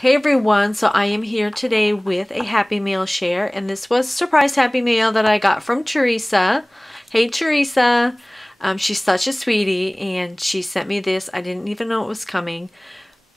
Hey everyone, so I am here today with a Happy Mail share and this was surprise Happy Mail that I got from Teresa. Hey Teresa, um, she's such a sweetie and she sent me this. I didn't even know it was coming,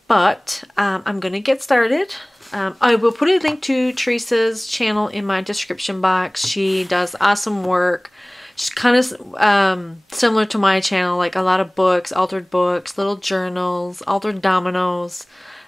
but um, I'm going to get started. Um, I will put a link to Teresa's channel in my description box. She does awesome work. She's kind of um, similar to my channel, like a lot of books, altered books, little journals, altered dominoes,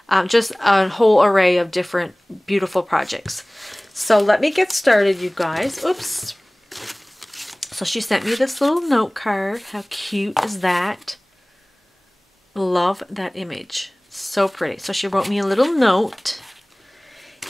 um, just a whole array of different beautiful projects. So let me get started, you guys. Oops. So she sent me this little note card. How cute is that? Love that image. So pretty. So she wrote me a little note.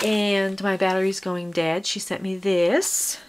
And my battery's going dead. She sent me this.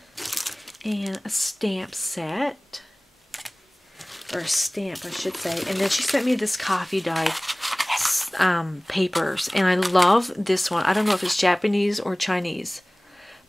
And a stamp set. Or a stamp, I should say. And then she sent me this coffee dyed um, papers and I love this one. I don't know if it's Japanese or Chinese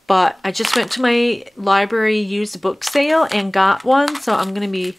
but I just went to my library used book sale and got one so I'm going to be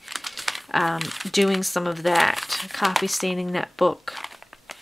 um, doing some of that. Coffee staining that book.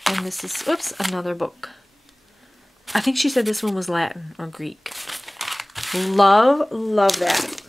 And this is, oops, another book. I think she said this one was Latin or Greek. Love, love that.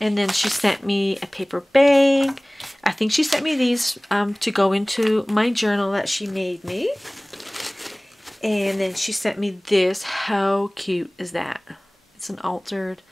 And then she sent me a paper bag I think she sent me these um, to go into my journal that she made me. And then she sent me this. How cute is that? It's an altered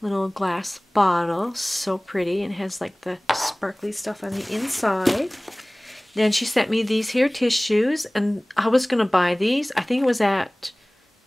little glass bottle. So pretty. And has like the sparkly stuff on the inside. Then she sent me these here tissues. And I was going to buy these. I think it was at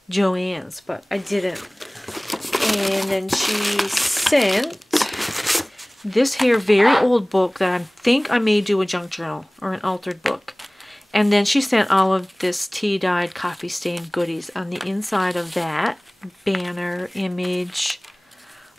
Joann's. But I didn't. And then she sent this here very old book that I think I may do a junk journal or an altered book. And then she sent all of this tea-dyed coffee-stained goodies on the inside of that. Banner, image,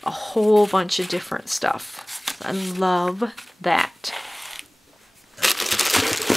a whole bunch of different stuff. I love that.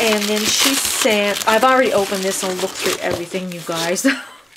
And then she sent, I've already opened this and looked through everything, you guys.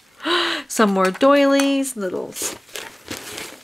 Some more doilies, little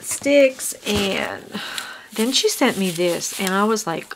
sticks, and then she sent me this, and I was like,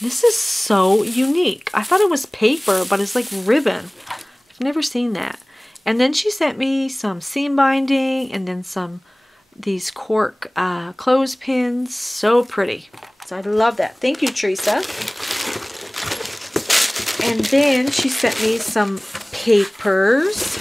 this is so unique. I thought it was paper, but it's like ribbon. I've never seen that. And then she sent me some seam binding and then some these cork uh, clothespins. So pretty. So I love that. Thank you, Teresa. And then she sent me some papers.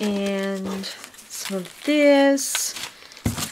And this.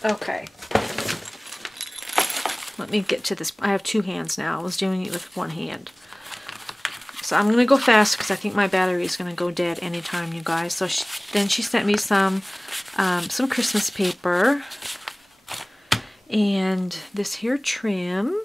Okay. Let me get to this. I have two hands now. I was doing it with one hand. So I'm going to go fast because I think my battery is going to go dead anytime, you guys. So she, then she sent me some, um, some Christmas paper. And this here trim.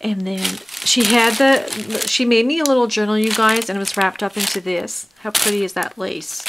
And then she had the, she made me a little journal, you guys, and it was wrapped up into this. How pretty is that lace?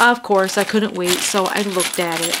Of course, I couldn't wait, so I looked at it.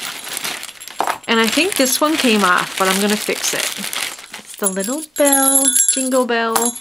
And I think this one came off, but I'm going to fix it. It's the little bell, jingle bell.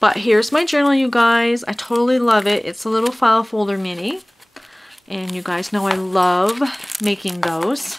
But here's my journal, you guys. I totally love it. It's a little file folder mini. And you guys know I love making those.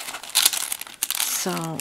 So,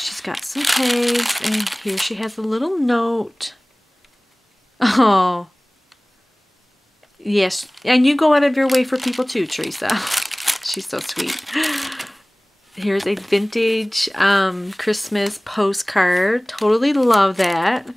she's got some tags. And here she has a little note. Oh, Yes, and you go out of your way for people too, Teresa. She's so sweet. Here's a vintage um, Christmas postcard. Totally love that.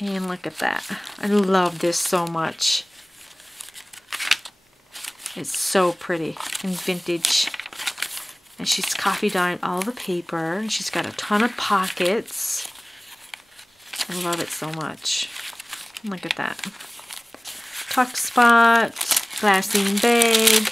And look at that. I love this so much. It's so pretty and vintage. And she's coffee dyed all the paper. And she's got a ton of pockets. I love it so much. Look at that tuck spot, glassine bag.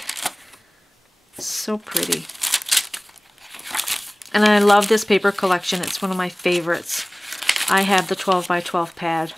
So pretty. And I love this paper collection. It's one of my favorites. I have the 12 by 12 pad.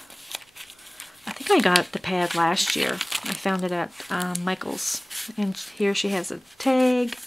I think I got the pad last year. I found it at um, Michael's. And here she has a tag.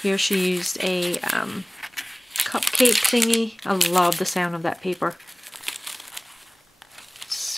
Here she used a um, cupcake thingy. I love the sound of that paper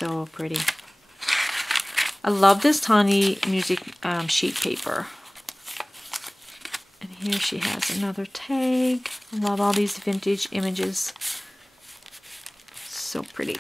so pretty. I love this tiny music um, sheet paper. And Here she has another tag. I love all these vintage images. So pretty.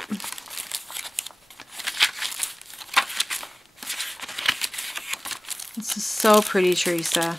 This is so pretty, Teresa.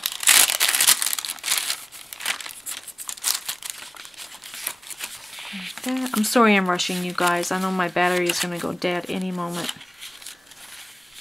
I'm sorry I'm rushing you guys. I know my battery is going to go dead any moment.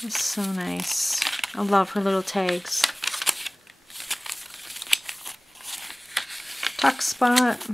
It's so nice. I love her little tags. Tuck spot.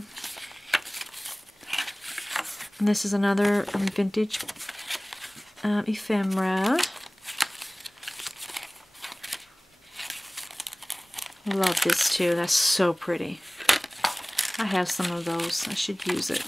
And this is another vintage um, ephemera. I love this too. That's so pretty. I have some of those. I should use it.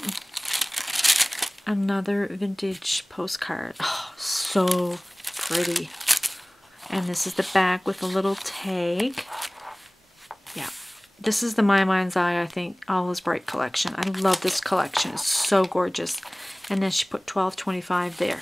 Another vintage postcard. Oh, so pretty. And this is the back with a little tag. Yeah. This is the My Mind's Eye, I think, All Is Bright collection. I love this collection. It's so gorgeous. And then she put 12.25 there.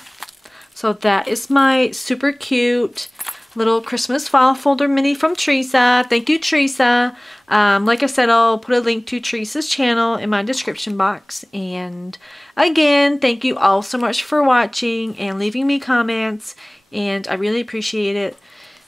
So that is my super cute little Christmas file folder mini from Teresa. Thank you, Teresa. Um, like I said, I'll put a link to Teresa's channel in my description box. And again, thank you all so much for watching and leaving me comments. And I really appreciate it.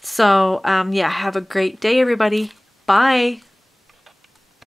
So, um, yeah, have a great day, everybody. Bye.